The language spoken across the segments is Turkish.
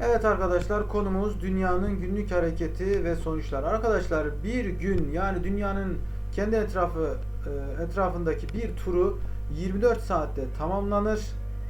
Evet arkadaşlar konumuz dünyanın günlük hareketi ve sonuçlar. Arkadaşlar bir gün yani dünyanın kendi etrafı e, etrafındaki bir turu 24 saatte tamamlanır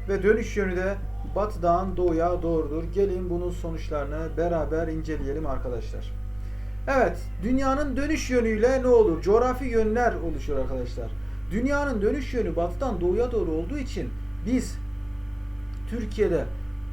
ve dönüş yönü de batıdan doğuya doğrudur. Gelin bunun sonuçlarını beraber inceleyelim arkadaşlar. Evet, dünyanın dönüş yönüyle ne olur? Coğrafi yönler oluşuyor arkadaşlar. Dünyanın dönüş yönü batıdan doğuya doğru olduğu için biz Türkiye'de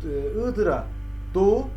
e, Iğdır'a doğu,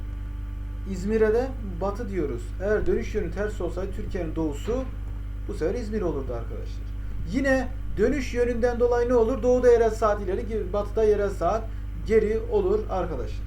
İzmir'e de batı diyoruz. Eğer dönüş yönü ters olsaydı Türkiye'nin doğusu bu sefer İzmir olurdu arkadaşlar. Yine dönüş yönünden dolayı ne olur? Doğuda yerel saat ileri, batıda yerel saat geri olur arkadaşlar.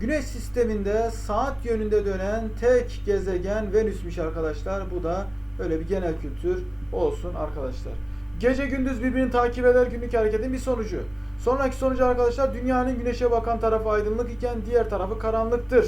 Güneş sisteminde saat yönünde dönen tek gezegen Venüs'müş arkadaşlar. Bu da öyle bir genel kültür olsun arkadaşlar. Gece gündüz birbirini takip eder günlük hareketin bir sonucu. Sonraki sonucu arkadaşlar dünyanın güneşe bakan tarafı aydınlık iken diğer tarafı karanlıktır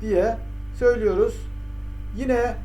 diye söylüyoruz. Yine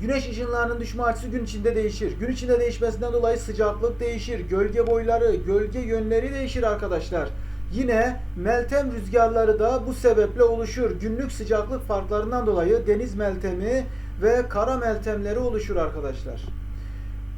güneş ışınlarının düşme açısı gün içinde değişir. Gün içinde değişmesinden dolayı sıcaklık değişir. Gölge boyları, gölge yönleri değişir arkadaşlar. Yine meltem rüzgarları da bu sebeple oluşur. Günlük sıcaklık farklarından dolayı deniz meltemi ve kara meltemleri oluşur arkadaşlar.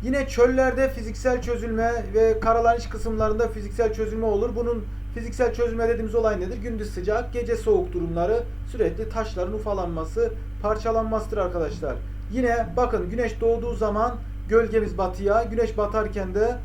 Yine çöllerde fiziksel çözülme ve karaların iç kısımlarında fiziksel çözülme olur. Bunun fiziksel çözülme dediğimiz olay nedir? Gündüz sıcak, gece soğuk durumları, sürekli taşların ufalanması, parçalanmasıdır arkadaşlar. Yine bakın güneş doğduğu zaman gölgemiz batıya, güneş batarken de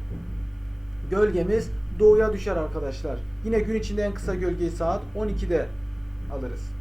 gölgemiz doğuya düşer arkadaşlar. Yine gün içinde en kısa gölgeyi saat 12'de alırız.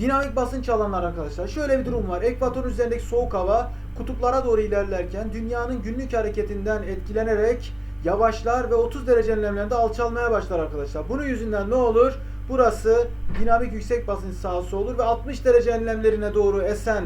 Dinamik basınç alanlar arkadaşlar. Şöyle bir durum var. Ekvatorun üzerindeki soğuk hava kutuplara doğru ilerlerken dünyanın günlük hareketinden etkilenerek yavaşlar ve 30 derece enlemlerinde alçalmaya başlar arkadaşlar. Bunun yüzünden ne olur? Burası dinamik yüksek basınç sahası olur ve 60 derece enlemlerine doğru esen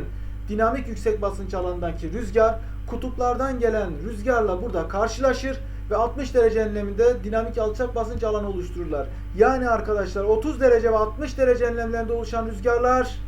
dinamik yüksek basınç alanındaki rüzgar kutuplardan gelen rüzgarla burada karşılaşır ve 60 derece enleminde dinamik alçak basınç alanı oluştururlar. Yani arkadaşlar 30 derece ve 60 derece enlemlerinde oluşan rüzgarlar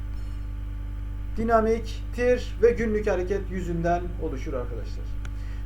dinamiktir ve günlük hareket yüzünden oluşur arkadaşlar.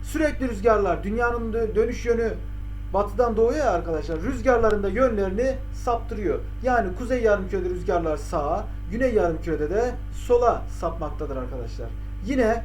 Sürekli rüzgarlar dünyanın dö- dönüş yönü batıdan doğuya arkadaşlar rüzgarların da yönlerini saptırıyor. Yani kuzey yarımkürede rüzgarlar sağa, güney yarımkürede de sola sapmaktadır arkadaşlar. Yine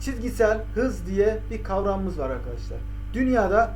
çizgisel hız diye bir kavramımız var arkadaşlar. Dünyada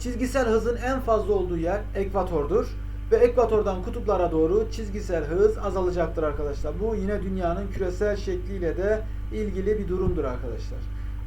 çizgisel hızın en fazla olduğu yer ekvatordur ve ekvatordan kutuplara doğru çizgisel hız azalacaktır arkadaşlar. Bu yine dünyanın küresel şekliyle de ilgili bir durumdur arkadaşlar.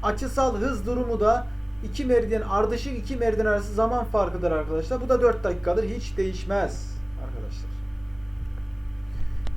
Açısal hız durumu da iki meridyen ardışık iki meridyen arası zaman farkıdır arkadaşlar. Bu da 4 dakikadır. Hiç değişmez arkadaşlar.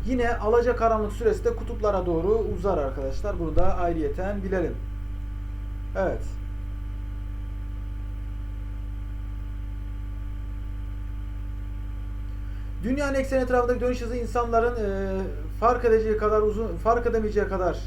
Yine alaca karanlık süresi de kutuplara doğru uzar arkadaşlar. Bunu da ayrıyeten bilelim. Evet. Dünyanın eksen etrafındaki dönüş hızı insanların e, fark edeceği kadar uzun, fark edemeyeceği kadar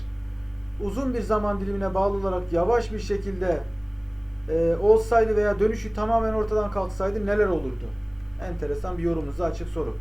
uzun bir zaman dilimine bağlı olarak yavaş bir şekilde e, olsaydı veya dönüşü tamamen ortadan kalksaydı neler olurdu? Enteresan bir yorumunuza açık soru.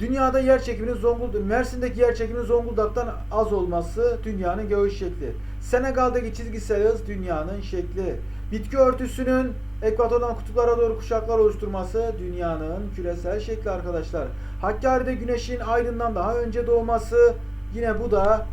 Dünyada yer çekiminin Zonguldak, Mersin'deki yer çekiminin Zonguldak'tan az olması dünyanın göğüs şekli. Senegal'deki çizgisel hız dünyanın şekli. Bitki örtüsünün ekvatordan kutuplara doğru kuşaklar oluşturması dünyanın küresel şekli arkadaşlar. Hakkari'de güneşin aydından daha önce doğması yine bu da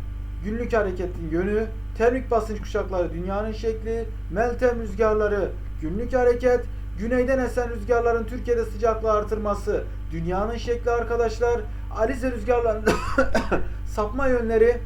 günlük hareketin yönü. Termik basınç kuşakları dünyanın şekli. Meltem rüzgarları günlük hareket. Güneyden esen rüzgarların Türkiye'de sıcaklığı artırması dünyanın şekli arkadaşlar. Alize rüzgarlarının sapma yönleri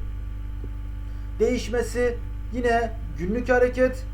değişmesi yine günlük hareket.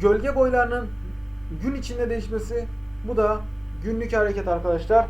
Gölge boylarının gün içinde değişmesi bu da günlük hareket arkadaşlar.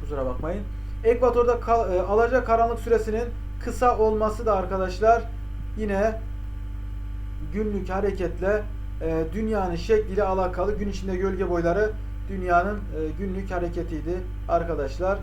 Kusura bakmayın. Ekvatorda kal, e, alaca karanlık süresinin kısa olması da arkadaşlar yine günlük hareketle e, dünyanın şekliyle alakalı gün içinde gölge boyları dünyanın e, günlük hareketiydi arkadaşlar.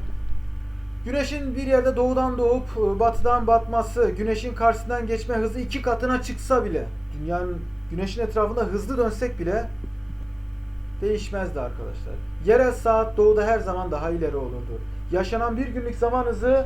Güneşin bir yerde doğudan doğup e, batıdan batması, güneşin karşısından geçme hızı iki katına çıksa bile, dünyanın güneşin etrafında hızlı dönsek bile değişmezdi arkadaşlar. Yerel saat doğuda her zaman daha ileri olurdu. Yaşanan bir günlük zaman hızı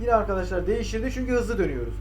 yine arkadaşlar değişirdi çünkü hızlı dönüyoruz.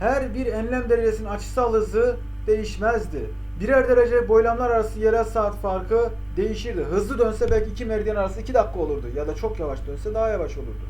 Her bir enlem derecesinin açısal hızı değişmezdi. birer derece boylamlar arası yerel saat farkı değişirdi. Hızlı dönse belki iki meridyen arası 2 dakika olurdu. Ya da çok yavaş dönse daha yavaş olurdu.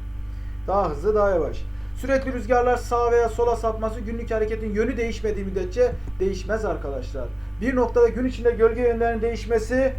Daha hızlı daha yavaş. Sürekli rüzgarlar sağa veya sola sapması günlük hareketin yönü değişmediği müddetçe değişmez arkadaşlar. Bir noktada gün içinde gölge yönlerinin değişmesi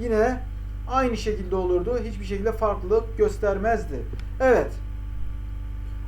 yine aynı şekilde olurdu. Hiçbir şekilde farklılık göstermezdi. Evet.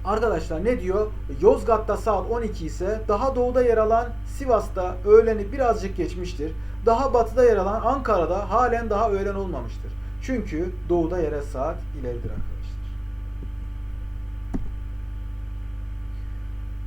Arkadaşlar ne diyor? Yozgat'ta saat 12 ise daha doğuda yer alan Sivas'ta öğleni birazcık geçmiştir. Daha batıda yer alan Ankara'da halen daha öğlen olmamıştır. Çünkü doğuda yerel saat ileridir arkadaşlar.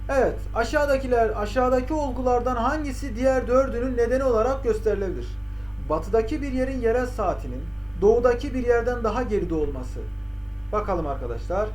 Evet, aşağıdakiler aşağıdaki olgulardan hangisi diğer dördünün nedeni olarak gösterilebilir? Batıdaki bir yerin yerel saatinin doğudaki bir yerden daha geride olması. Bakalım arkadaşlar.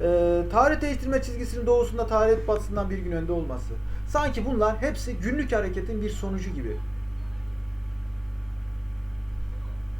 Ee, tarih değiştirme çizgisinin doğusunda tarih batısından bir gün önde olması. Sanki bunlar hepsi günlük hareketin bir sonucu gibi.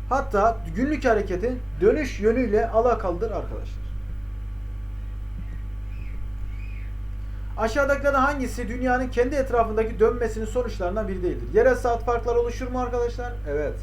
Hatta günlük hareketin dönüş yönüyle alakalıdır arkadaşlar. Aşağıdakilerden hangisi dünyanın kendi etrafındaki dönmesinin sonuçlarından biri değildir? Yerel saat farkları oluşur mu arkadaşlar? Evet.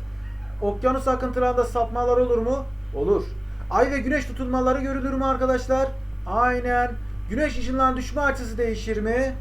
Okyanus akıntılarında sapmalar olur mu? Olur. Ay ve güneş tutulmaları görülür mü arkadaşlar? Aynen. Güneş ışınlarının düşme açısı değişir mi?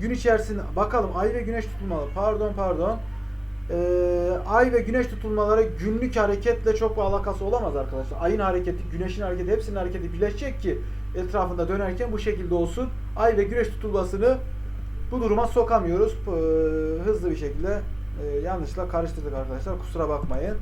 Gün içerisinde bakalım ay ve güneş tutulmaları. Pardon pardon. Ee, ay ve güneş tutulmaları günlük hareketle çok bir alakası olamaz arkadaşlar. Ayın hareketi, güneşin hareketi, hepsinin hareketi birleşecek ki etrafında dönerken bu şekilde olsun. Ay ve güneş tutulmasını bu duruma sokamıyoruz. Ee, hızlı bir şekilde e, yanlışla karıştırdık arkadaşlar. Kusura bakmayın.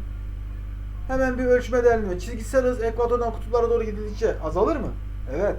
Hemen bir ölçme delmiyor. Çizgisel hız ekvatordan kutuplara doğru gidildikçe azalır mı? Evet.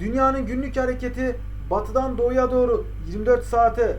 Dünyanın günlük hareketi batıdan doğuya doğru 24 saate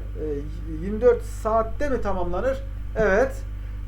e, 24 saatte mi tamamlanır? Evet.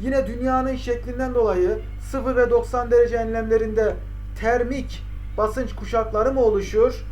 Yine dünyanın şeklinden dolayı 0 ve 90 derece enlemlerinde termik basınç kuşakları mı oluşur?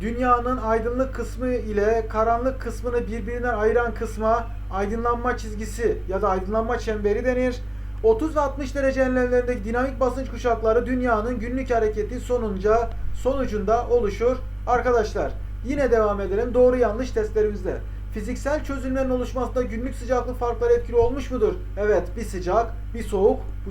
Dünyanın aydınlık kısmı ile karanlık kısmını birbirinden ayıran kısma aydınlanma çizgisi ya da aydınlanma çemberi denir. 30 ve 60 derece enlemlerindeki dinamik basınç kuşakları dünyanın günlük hareketi sonunca sonucunda oluşur. Arkadaşlar yine devam edelim doğru yanlış testlerimizde. Fiziksel çözümlerin oluşmasında günlük sıcaklık farkları etkili olmuş mudur? Evet bir sıcak bir soğuk bu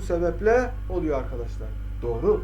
sebeple oluyor arkadaşlar. Doğru.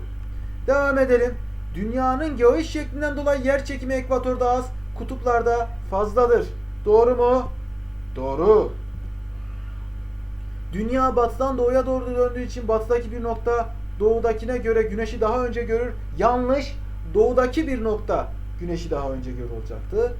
Devam edelim. Dünyanın geoiş şeklinden dolayı yer çekimi ekvatorda az, kutuplarda fazladır. Doğru mu? Doğru. Dünya batıdan doğuya doğru döndüğü için batıdaki bir nokta doğudakine göre güneşi daha önce görür. Yanlış. Doğudaki bir nokta güneşi daha önce görür olacaktı.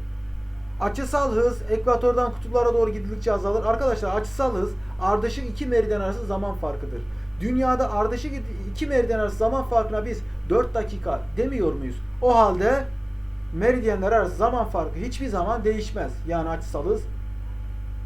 Açısal hız ekvatordan kutuplara doğru gidildikçe azalır. Arkadaşlar açısal hız ardışık iki meridyen arası zaman farkıdır. Dünyada ardışık iki meridyen arası zaman farkına biz 4 dakika demiyor muyuz? O halde meridyenler arası zaman farkı hiçbir zaman değişmez. Yani açısal hız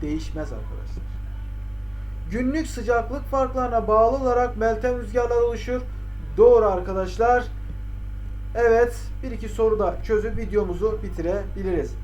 değişmez arkadaşlar. Günlük sıcaklık farklarına bağlı olarak meltem rüzgarlar oluşur. Doğru arkadaşlar. Evet, bir iki soru da çözüp videomuzu bitirebiliriz.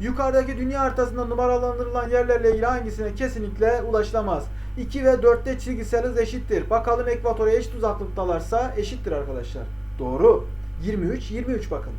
Yukarıdaki dünya haritasında numaralandırılan yerlerle ilgili hangisine kesinlikle ulaşılamaz? 2 ve 4'te çizgisel hız eşittir. Bakalım ekvatora eşit uzaklıktalarsa eşittir arkadaşlar. Doğru. 23, 23 bakın.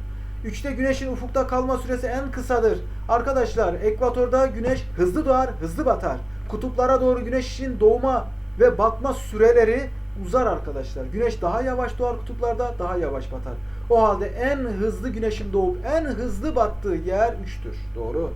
3'te güneşin ufukta kalma süresi en kısadır. Arkadaşlar ekvatorda güneş hızlı doğar, hızlı batar. Kutuplara doğru güneşin doğma ve batma süreleri uzar arkadaşlar. Güneş daha yavaş doğar kutuplarda, daha yavaş batar. O halde en hızlı güneşin doğup en hızlı battığı yer 3'tür. Doğru.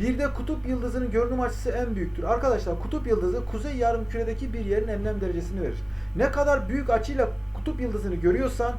Bir de kutup yıldızının görünüm açısı en büyüktür. Arkadaşlar kutup yıldızı kuzey yarımküredeki bir yerin enlem derecesini verir. Ne kadar büyük açıyla kutup yıldızını görüyorsan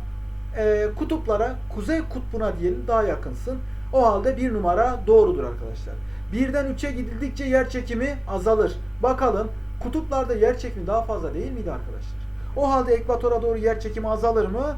e, kutuplara kuzey kutbuna diyelim daha yakınsın. O halde bir numara doğrudur arkadaşlar. Birden 3'e gidildikçe yer çekimi azalır. Bakalım kutuplarda yer çekimi daha fazla değil miydi arkadaşlar? O halde ekvatora doğru yer çekimi azalır mı?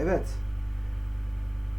Evet.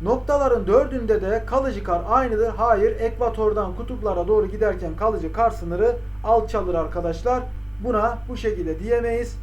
Noktaların dördünde de kalıcı kar aynıdır. Hayır, ekvatordan kutuplara doğru giderken kalıcı kar sınırı alçalır arkadaşlar. Buna bu şekilde diyemeyiz.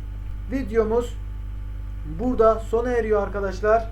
Videomuz burada sona eriyor arkadaşlar.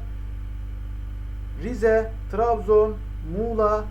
Rize, Trabzon, Muğla,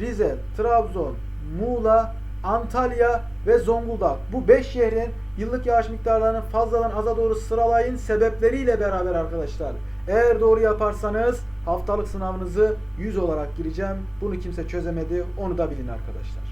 Rize, Trabzon, Muğla, Antalya ve Zonguldak. Bu 5 şehrin yıllık yağış miktarlarını fazladan aza doğru sıralayın sebepleriyle beraber arkadaşlar. Eğer doğru yaparsanız haftalık sınavınızı 100 olarak gireceğim. Bunu kimse çözemedi. Onu da bilin arkadaşlar.